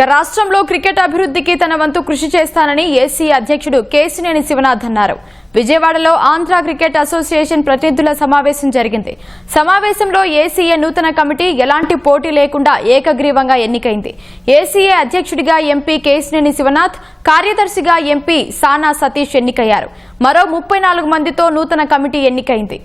ఇక రాష్ట్రంలో క్రికెట్ అభివృద్ధికి తన వంతు కృషి చేస్తానని ఏసీ అధ్యక్షుడు కేసినేని శివనాథ్ అన్నారు. విజయవాడలో ఆంధ్ర క్రికెట్ అసోసియేషన్ ప్రతినిధుల సమావేశం జరిగింది. సమావేశంలో ఏసీఏ నూతన కమిటీ ఎలాంటి పోటీ లేకుండా ఏకగ్రీవంగా ఎన్నికైంది. ఏసీఏ అధ్యక్షుడిగా ఎంపీ కేసినేని శివనాథ్ కార్యదర్శిగా ఎంపీ సానా సతీష్ ఎన్నికయ్యారు. మరో ముప్పై నాలుగు మందితో నూతన కమిటీ ఎన్నికైంది.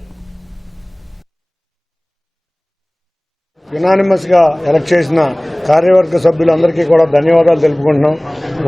యునానిమస్గా ఎలక్ట్ చేసిన కార్యవర్గ సభ్యులందరికీ కూడా ధన్యవాదాలు తెలుపుకుంటున్నాం.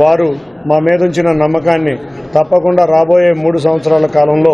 వారు మా మీద ఉంచిన నమ్మకాన్ని తప్పకుండా రాబోయే మూడు సంవత్సరాల కాలంలో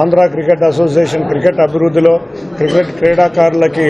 ఆంధ్ర క్రికెట్ అసోసియేషన్ క్రికెట్ అభివృద్ధిలో క్రికెట్ క్రీడాకారులకి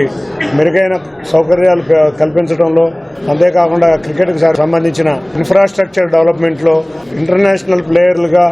మెరుగైన సౌకర్యాలు కల్పించడంలో అంతేకాకుండా క్రికెట్కి సంబంధించిన ఇన్ఫ్రాస్ట్రక్చర్ డెవలప్మెంట్లో ఇంటర్నేషనల్ ప్లేయర్లుగా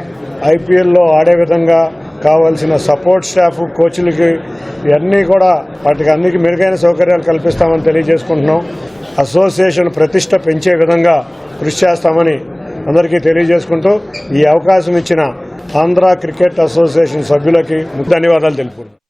ఐపీఎల్లో ఆడే విధంగా కావాల్సిన సపోర్ట్ స్టాఫ్ కోచ్లకి ఇవన్నీ కూడా వాటికి అన్నికి మెరుగైన సౌకర్యాలు కల్పిస్తామని తెలియజేసుకుంటున్నాం. అసోసియేషన్ ప్రతిష్ట పెంచే విధంగా కృషి చేస్తామని అందరికీ తెలియజేసుకుంటూ ఈ అవకాశం ఇచ్చిన ఆంధ్ర క్రికెట్ అసోసియేషన్ సభ్యులకి ధన్యవాదాలు తెలుపుకుంటున్నాం.